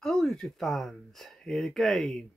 Hello YouTube fans, here again.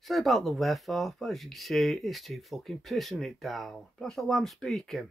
So about the weather, but as you can see, it's too fucking pissing it down. But that's not why I'm speaking.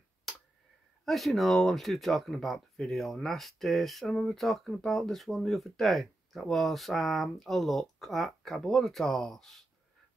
As you know, I'm still talking about the video Nasties, and I remember talking about this one the other day. That was um, a look at Cannibal Holocaust.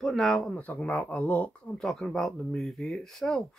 But now I'm not talking about a look, I'm talking about the movie itself.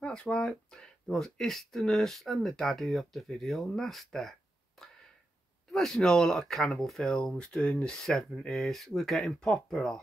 That's right, the most istiness and the daddy of the video Nasty. As you know, a lot of cannibal films during the 70s were getting popular.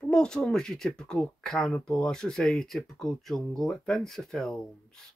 But most of them was your typical cannibal, I should say your typical jungle adventure films.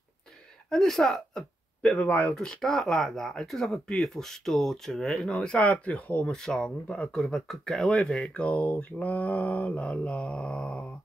And this had a bit of a while to start like that. It does have a beautiful store to it. You know, it's hard to hum a song, but I could if I could get away with it. It goes la la la.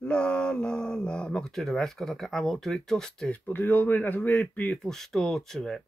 La la la. I'm not going to do the rest because I, I won't do it justice. But the other one has a really beautiful store to it.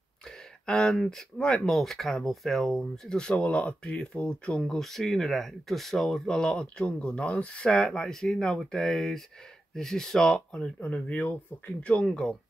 And like most cannibal films, it does show a lot of beautiful jungle scenery. It does show a lot of jungle, not on set like you see nowadays. This is shot on a, on a real fucking jungle.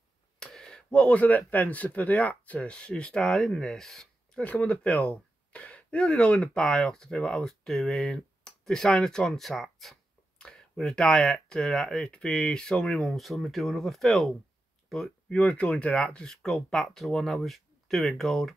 What was it offensive for the actors who starred in this? Let's come on the film. They only know in the biography what I was doing. They signed a contract with a director that it'd be so many months for me do another film. But you were joined to that, just go back to the one I was doing called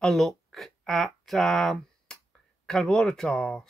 a look at um, Cannibal Holocaust.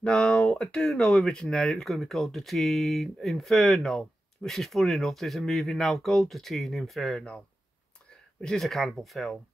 Now, I do know originally it was going to be called The Green Inferno, which is funny enough, there's a movie now called The Green Inferno, which is a cannibal film.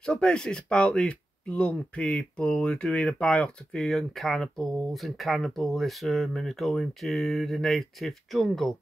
So basically, it's about these young people who are doing a biography on cannibals and cannibalism and are going to the native jungle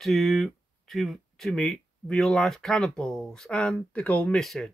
to to to meet real life cannibals and they go missing.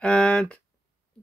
And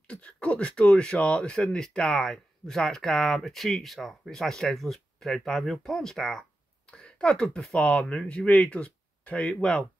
to cut the story short, they send this guy who's like um, a cheater, which I said was played by a real porn star. That good performance, he really does play it well.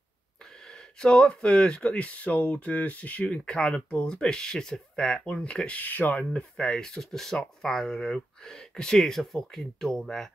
So at first, you've got these soldiers shooting cannibals, a bit of shit effect. One gets shot in the face just for shot fire You can see it's a fucking dummy.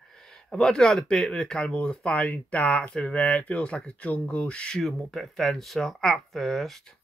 But I do like the bit with the cannibals firing darts everywhere. It feels like a jungle, shoot 'em up at fencer at first.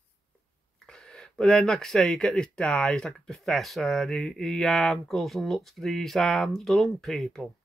But then, like I say, you get this guy, he's like a professor, and he, he um, goes and looks for these um, the young people.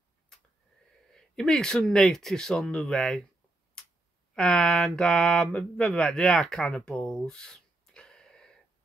He meets some natives on the way, and um, remember that they are cannibals.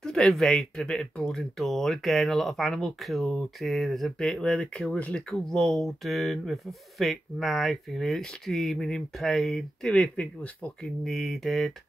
There's a bit of rape, a bit of blood and gore. Again, a lot of animal cruelty. There's a bit where they kill this little rodent with a thick knife and it's screaming in pain. Didn't really think it was fucking needed.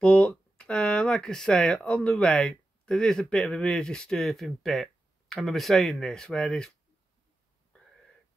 But, uh, like I say, on the way, there is a bit of a really disturbing bit. I remember saying this, where this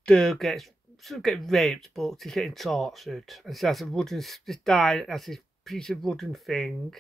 girl gets, doesn't get raped, but she's getting tortured. And she has a wooden, this guy has this piece of wooden thing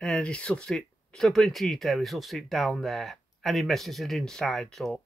and he stuffs it, instead of putting cheese there, he stuffs it down there and he messes it insides up.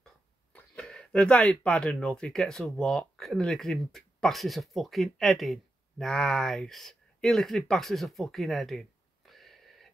If that ain't bad enough, he gets a walk and he bashes a fucking head in. Nice. He literally bashes a fucking head in.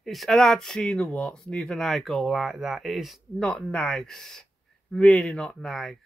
It's an hard scene to watch, and even I go like that. It is not nice. Really not nice.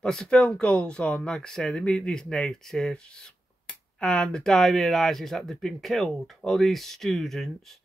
But as the film goes on, like I say, they meet these natives, and the guy realises that they've been killed. All these students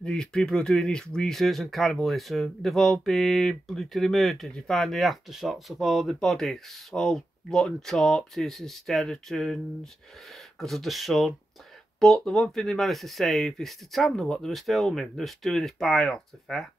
these people are doing this research on cannibalism, they've all been brutally murdered. You find the aftershocks of all the bodies, all rotten corpses and skeletons because of the sun. But the one thing they managed to save is tell them what they was filming. They was doing this biography.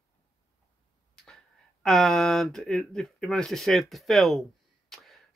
And they managed to save the film.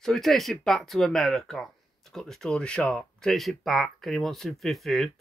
So he takes it back to America, to cut the story short. Takes it back and he wants to review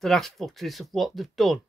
the last footage of what they've done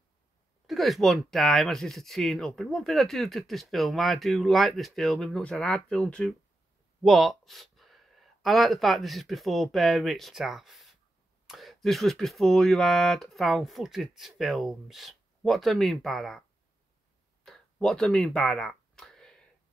They've got this one time as it's a teen up. And one thing I do with this film, I do like this film, even though it's an hard film to watch. I like the fact this is before Blair Witch stuff. This was before you had found footage films. What do I mean by that? What do I mean by that?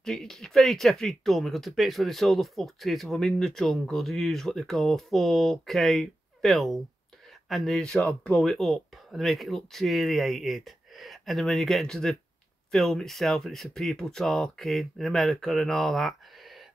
It's very definitely done because the bits where they saw the footage of them in the jungle, they use what they call a 4K film and they sort of blow it up and they make it look deteriorated. And then when you get into the film itself, and it's the people talking in America and all that,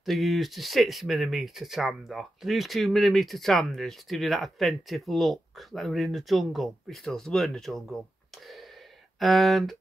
they use the six millimeter camera. They use two millimeter cameras to give you that offensive look, like we're in the jungle, which does, we're in the jungle. And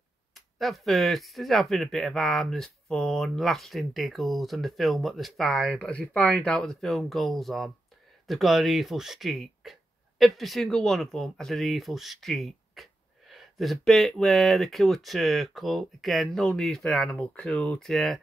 at first, there's having a bit of harmless fun, lasting diggles, and the film what there's fine. But as you find out as the film goes on, they've got an evil streak. Every single one of them has an evil streak. There's a bit where they kill a turtle. Again, no need for animal cruelty.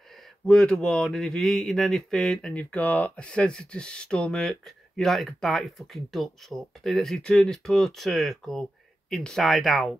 Word of warning, if you're eating anything and you've got a sensitive stomach, you like to bite your fucking ducks up. They actually turn this poor turtle inside out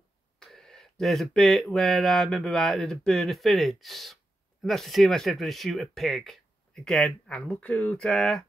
there's a bit where I remember right, there's a burn of fillets. And that's the scene I said when they shoot a pig. Again, animal cruelty.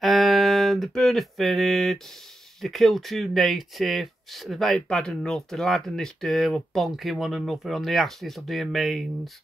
And the burn of fillets, they kill two natives. They're very bad enough. The lad and this girl were bonking one another on the ashes of the remains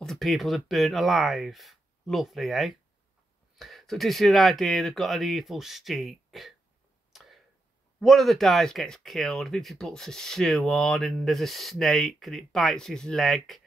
of the people that burnt alive. Lovely, eh? So this is the idea they've got an evil streak one of the guys gets killed. I think he puts a shoe on, and there's a snake, and it bites his leg,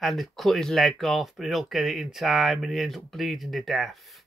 and they cut his leg off, but they don't get it in time, and he ends up bleeding to death.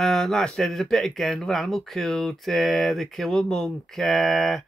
And like I said, there's a bit again of an animal killed. Uh, they kill a monkey. There's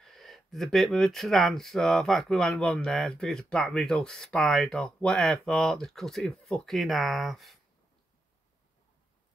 a bit with a tarantula. In fact, we went one there. I think it's a black widow spider. Whatever. They cut it in fucking half.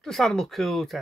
Just animal cruelty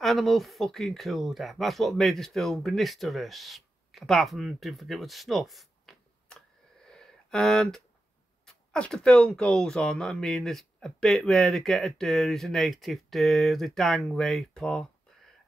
animal fucking cruelty. That's what made this film benisterous, apart from people forget with snuff. And as the film goes on, I mean, there's a bit where they get a deer, he's a native deer, the dang raper,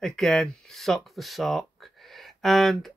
again, sock for sock. And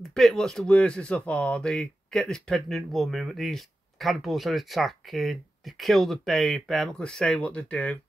the bit what's the worst is of all, they get this pregnant woman these cannibals are attacking, they kill the baby, I'm not going to say what they do,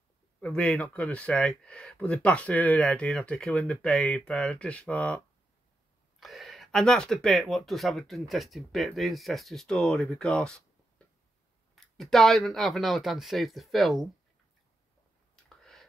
I'm really not going to say. But the bastard Eddie after killing the babe, I just thought. And that's the bit what does have an interesting bit, the interesting story, because the diamond half an hour trying to save the film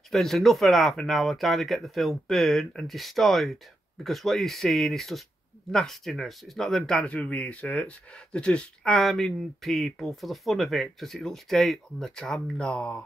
spends another half an hour trying to get the film burned and destroyed. Because what you're seeing is just nastiness. It's not them trying to do research. They're just arming people for the fun of it, because it looks great on the tam. Nah.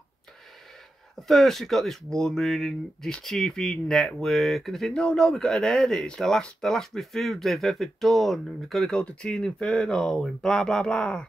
At first, you've got this woman and this TV network, and they think, no, no, we've got to edit. it. It's the last, the last review they've ever done, and we've got to go to Green Inferno, and blah, blah, blah.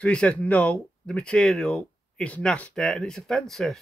So he says, no, the material is nasty and it's offensive.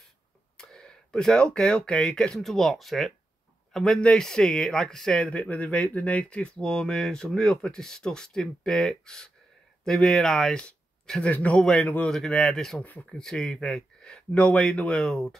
But he said, okay, okay, he gets them to watch it. And when they see it, like I said, the bit where they rape the native woman, some real disgusting bits, they realise there's no way in the world they're going to air this on fucking TV. No way in the world.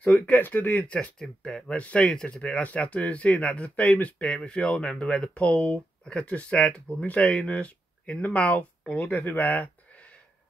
So it gets to the interesting bit. It's saying such a bit, that's after seeing that, there's a famous bit, which you all remember, where the pole, like I just said, the woman's anus, in the mouth, blood everywhere.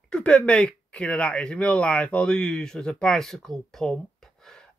Just a bit of making of that is, in real life, all they used was a bicycle pump,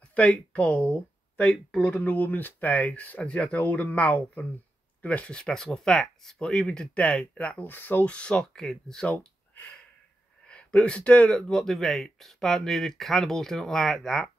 a fake pole, fake blood on the woman's face, and she had to hold her mouth and the rest was special effects. But even today, that was so shocking and so. But it was to do what they raped. Apparently, the cannibals didn't like that.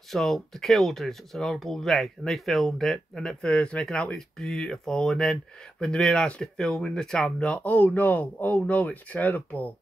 So the killed us. It's an horrible way. And they filmed it. And at first, they're making out it's beautiful. And then when they realised they're filming the camera, oh no, oh no, it's terrible.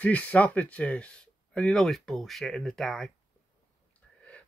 These savages. And you know it's bullshit in the die.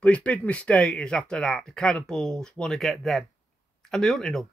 But his big mistake is after that, the cannibals want to get them. And they're hunting them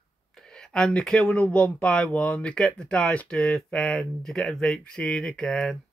and they're killing them one by one. They get the dice to and they get a rape scene again.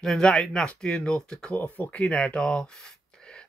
And then that ain't nasty enough to cut a fucking head off.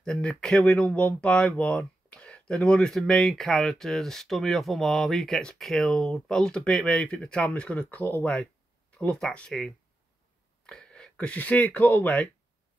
Then they're killing them one by one. Then the one who's the main character, the stummy of them all, he gets killed. But I love the bit where you think the camera's going to cut away. I love that scene. Because you see it cut away,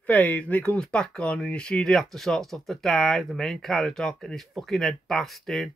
fade, and it comes back on, and you see the aftershots of the die, the main character, and his fucking head basting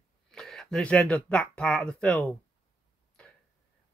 And it's the end of that part of the film.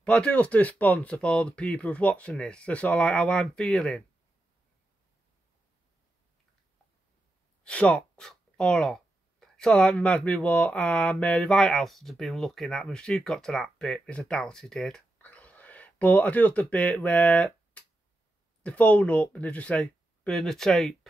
But I do love the response of all the people who's watching this. They're sort of like how I'm feeling. Socks, horror. So that reminds me what uh, Mary Whitehouse has been looking at when she got to that bit, which I doubt she did. But I do love the bit where they phone up and they just say, burn the tape.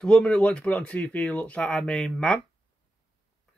The woman that wants to put it on TV looks like our main man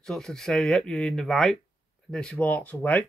sort to say, yep, you're in the right. And then she walks away.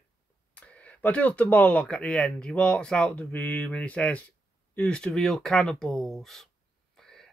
But I do love the monologue at the end. He walks out of the room and he says, who's the real cannibals?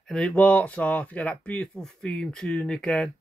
And then it walks off. You get that beautiful theme tune again.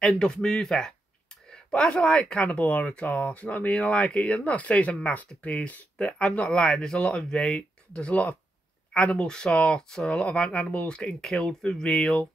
End of movie. But as I like Cannibal Holocaust, you know what I mean? I like it. I'm not saying it's a masterpiece. I'm not lying. There's a lot of rape. There's a lot of animal sorts. A lot of animals getting killed for real.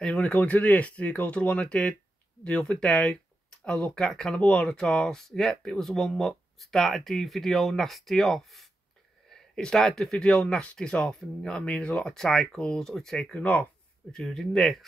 And you want to go into the history, go to the one I did the other day. I look at Cannibal Holocaust. Yep, it was the one what started the video nasty off. It started the video nasties off, and you know what I mean? There's a lot of cycles that were taken off, including this.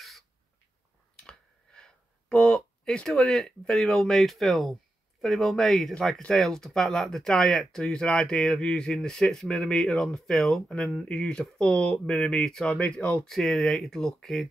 But it's still a very well made film. Very well made. It's like I say, I love the fact that the director used an idea of using the 6mm on the film and then he used a 4mm, made it all deteriorated looking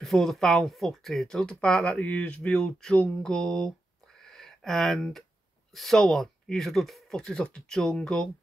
before the found footage. I love the fact that they used real jungle and so on. He used good footage of the jungle.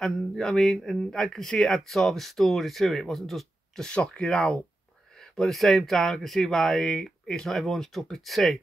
And I mean, and I can see it had sort of a story to it. It wasn't just to sock it out. But at the same time, I can see why it's not everyone's cup of tea.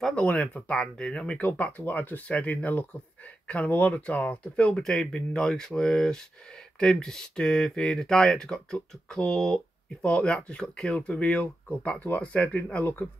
But I'm not one of them for banding. I mean, go back to what I just said in the look of Cannibal Holocaust. The film became being noiseless, became disturbing. The director got took to court. He thought the actors got killed for real. Go back to what I said in a look of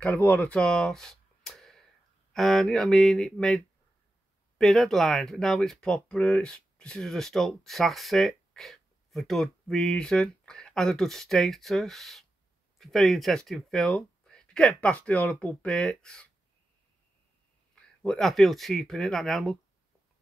Cannibal Holocaust. And, you know I mean, it made big headlines. But now it's popular. It's this is a Stoke classic for good reason and a good status. It's a very interesting film. If you get past the horrible bits, I feel cheap in it, that animal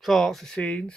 sorts of scenes.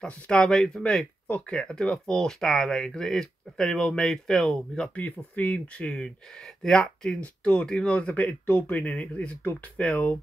That's a star rating for me. Fuck it, I do a four star rating because it is a very well made film. You've got a beautiful theme tune. The acting's good, even though there's a bit of dubbing in it because it's a dubbed film.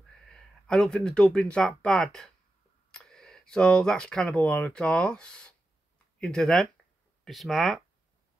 I don't think the dubbing's that bad. So that's Cannibal Holocaust. Into then. Be smart.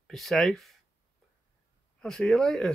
Be safe. I'll see you later.